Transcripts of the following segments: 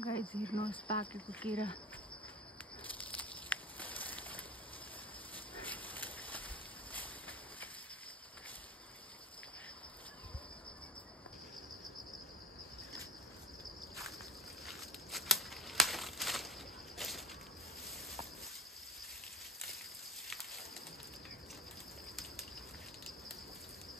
guys here no sparky kukira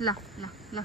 ल ल ल.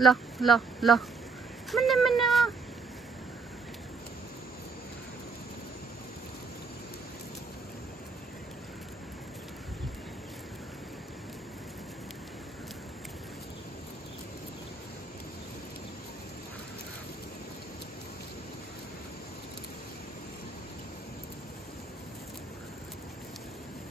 ल ल ल. मन्ने मन्ने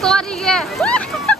Sorry, yeah.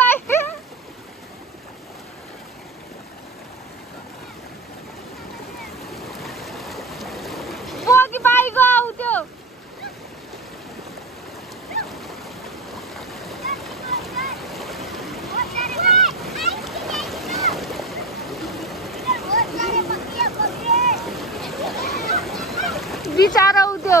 बिचरा उ त्यो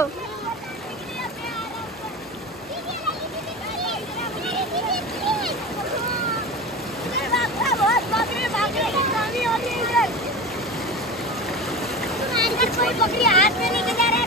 कोई बकरी हाथ में रहा है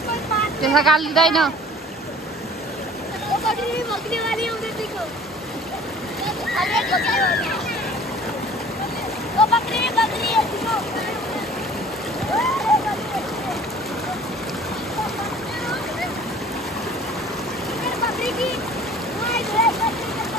वो बकरी बकरी वाली बकरी बकरी है देखो Thank you.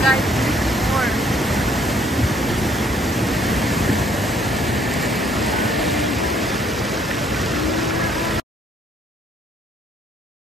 guys, before.